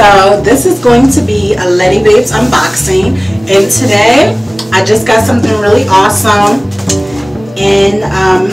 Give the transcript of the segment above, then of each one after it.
so this is going to be a Letty Babes unboxing. And today I just got something really awesome in um,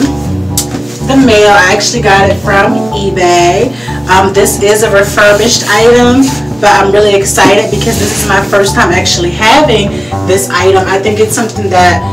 the mail. I actually got it from eBay. Um, this is a refurbished item but I'm really excited because this is my first time actually having this item. I think it's something that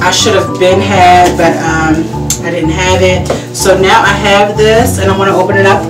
I should have been had but um, I didn't have it. So now I have this and I want to open it up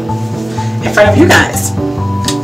in front of you guys.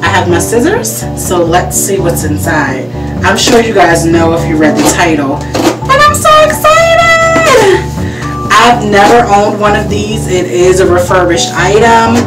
I have my scissors, so let's see what's inside. I'm sure you guys know if you read the title. And I'm so excited! I've never owned one of these. It is a refurbished item.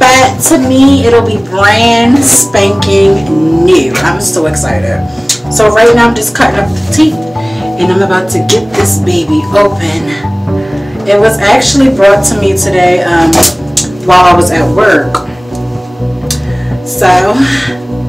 But to me, it'll be brand spanking new. I'm so excited. So right now, I'm just cutting up the teeth. And I'm about to get this baby open. It was actually brought to me today um, while I was at work so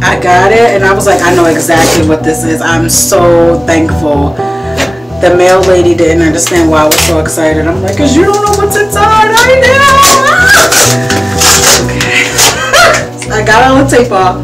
I got it and I was like, I know exactly what this is. I'm so thankful. The mail lady didn't understand why I was so excited. I'm like, cause you don't know what's inside. I know. Okay. I got all the tape off.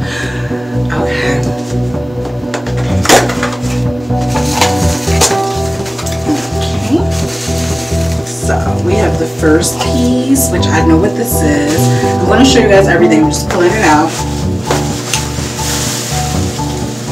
The first piece, which I know what this is. I'm going to show you guys everything. I'm just pulling it out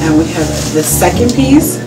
and we have the second piece.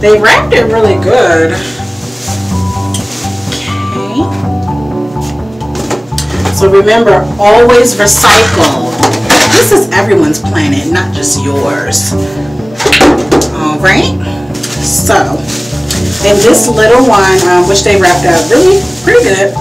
They wrapped it really good. Okay. So remember, always recycle. This is everyone's planet, not just yours. Alright. So, in this little one, um, which they wrapped up really pretty good,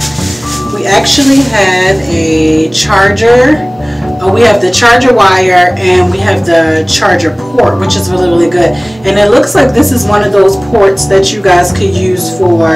we actually have a charger. Uh, we have the charger wire and we have the charger port which is really really good. And it looks like this is one of those ports that you guys could use for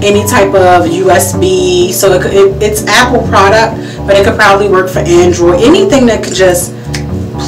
any type of USB so it, it, it's Apple product but it could probably work for Android. Anything that could just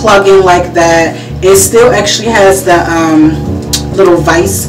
plug in like that it still actually has the um, little vice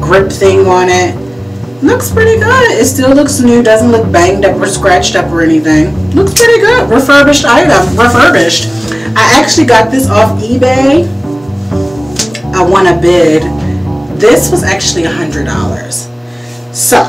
grip thing on it looks pretty good. It still looks new, doesn't look banged up or scratched up or anything. Looks pretty good. Refurbished item, refurbished. I actually got this off eBay. I won a bid. This was actually a $100. So,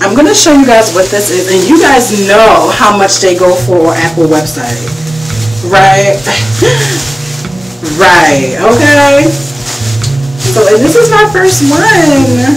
I'm going to show you guys what this is. And you guys know how much they go for Apple website. Right? right. Okay. So, this is my first one.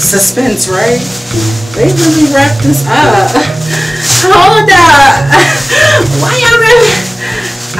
suspense, right? They really wrapped this up. Hold up. Why y'all?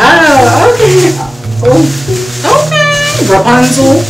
Oh, okay. Oh, okay. Rapunzel.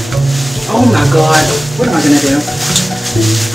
Oh my God. What am I gonna do?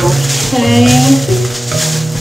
Okay.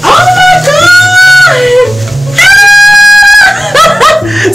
Oh my God.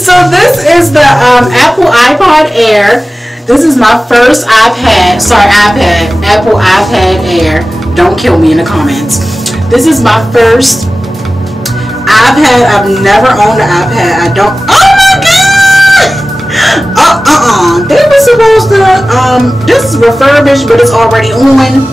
so this is the um, Apple iPod Air. This is my first iPad, sorry iPad, Apple iPad Air. Don't kill me in the comments. This is my first iPad. I've never owned an iPad. I don't, oh my god! Uh-uh-uh. They were supposed to, um, this is refurbished, but it's already on.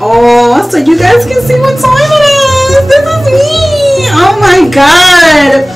Oh, so you guys can see what time it is. This is me. Oh my god.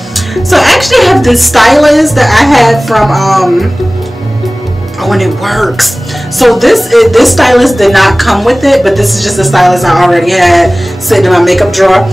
So I actually have this stylus that I had from, um, and it works. So this this stylus did not come with it but this is just a stylus I already had sitting in my makeup drawer.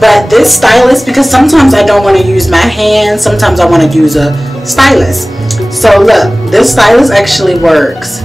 But this stylus because sometimes I don't want to use my hand sometimes I want to use a stylus so look this stylus actually works.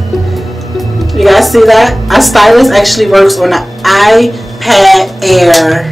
You guys see that? A stylus actually works on an iPad Air.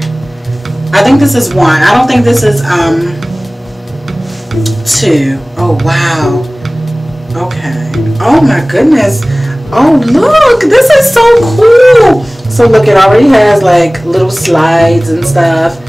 I think this is one. I don't think this is um two. Oh wow Okay. Oh my goodness. Oh look, this is so cool. So look, it already has like little slides and stuff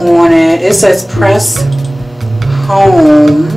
on it. It says press home.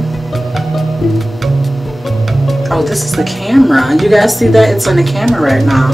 Oh, this is the camera. You guys see that? It's on the camera right now.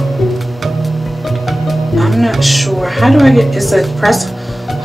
I'm not sure. How do I get, it says press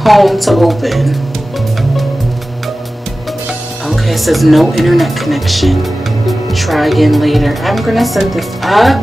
home to open. It says no internet connection. Try again later. I'm gonna set this up.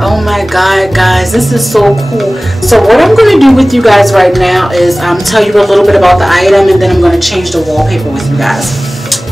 Oh my god guys, this is so cool. So what I'm to do with you guys right now is um, tell you a little bit about the item and then I'm to change the wallpaper with you guys.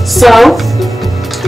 So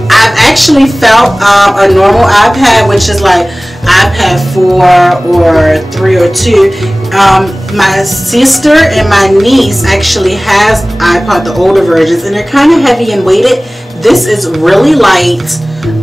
I've actually felt um, a normal iPad which is like iPad 4 or 3 or 2. Um, my sister and my niece actually has iPod, the older versions, and they're kind of heavy and weighted. This is really light.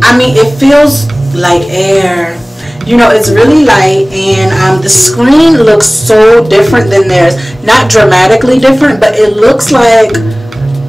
I mean, it feels like air. You know it's really light and um, the screen looks so different than theirs. Not dramatically different but it looks like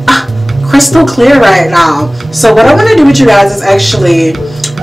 uh, crystal clear right now. So what I'm going to do with you guys is actually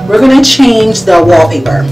we're going to change the wallpaper.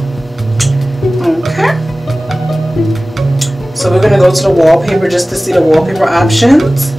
Okay so we're going to go to the wallpaper just to see the wallpaper options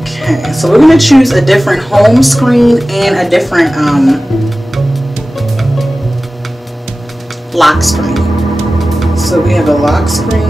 okay so we're going to choose a different home screen and a different um, lock screen. So we have a lock screen.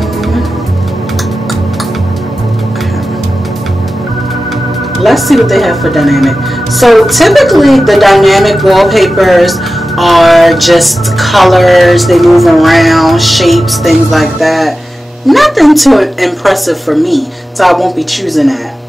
Let's see what they have for dynamic. So typically the dynamic wallpapers are just colors, they move around, shapes, things like that. Nothing too impressive for me, so I won't be choosing that.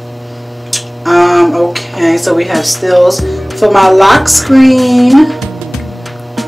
Um, okay, so we have stills. For my lock screen,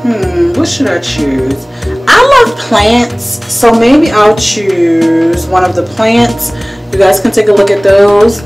Hmm, what should I choose? I love plants, so maybe I'll choose one of the plants. You guys can take a look at those.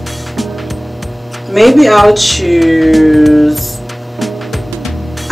Maybe I'll choose...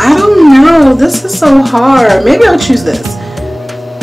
I don't know. This is so hard. Maybe I'll choose this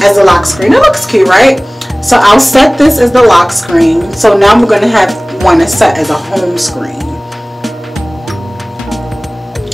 as a lock screen. It looks cute, right? So I'll set this as the lock screen. So now I'm going to have one set as a home screen.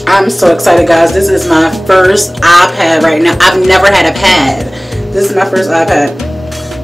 I'm so excited guys. This is my first iPad right now. I've never had a pad. This is my first iPad.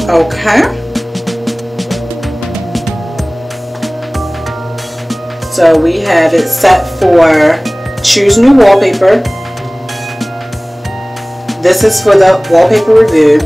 Okay. So we have it set for choose new wallpaper. This is for the wallpaper review.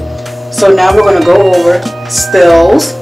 So now we're going to go over stills.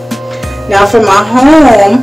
Now for my home,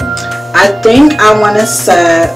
I think I want to set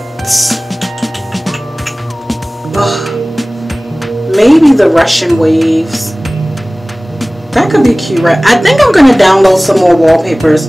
maybe the Russian waves. That could be cute, right? I think I'm going to download some more wallpapers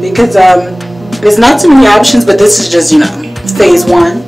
because um, there's not too many options, but this is just, you know, phase one.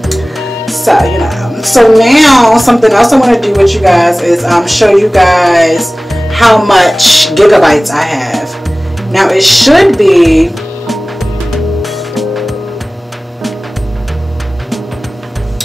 So, you know. So now, something else I want to do with you guys is um, show you guys how much gigabytes I have. Now, it should be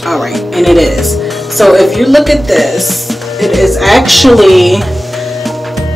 Alright, and it is. So if you look at this, it is actually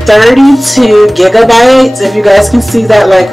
32 gigabytes. If you guys can see that like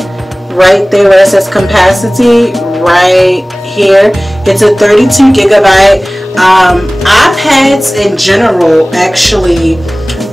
right there where it says capacity, right here. It's a 32 gigabyte. Um, iPads in general actually,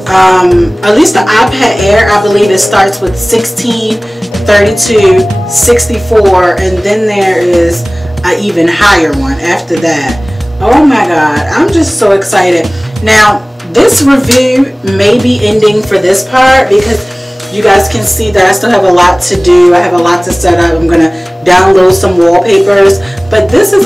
um, at least the iPad Air, I believe it starts with 16, 32, 64, and then there is an even higher one after that. Oh my god, I'm just so excited. Now, this review may be ending for this part because you guys can see that I still have a lot to do. I have a lot to set up. I'm going to download some wallpapers. But this is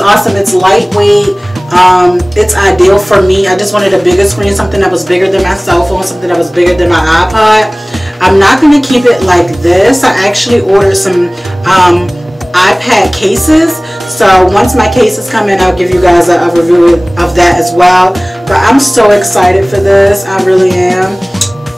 awesome. It's lightweight. Um, it's ideal for me. I just wanted a bigger screen, something that was bigger than my cell phone, something that was bigger than my iPod. I'm not going to keep it like this. I actually ordered some um, iPad cases. So once my cases come in, I'll give you guys a, a review of that as well. But I'm so excited for this. I really am.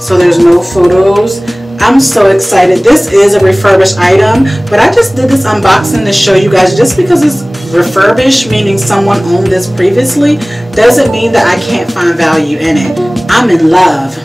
So there's no photos. I'm so excited. This is a refurbished item, but I just did this unboxing to show you guys just because it's refurbished, meaning someone owned this previously, doesn't mean that I can't find value in it. I'm in love,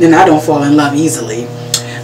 and I don't fall in love easily.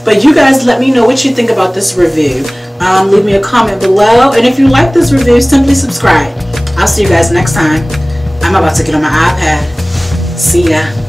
But you guys let me know what you think about this review. Um, leave me a comment below. And if you like this review, simply subscribe. I'll see you guys next time. I'm about to get on my iPad. See ya.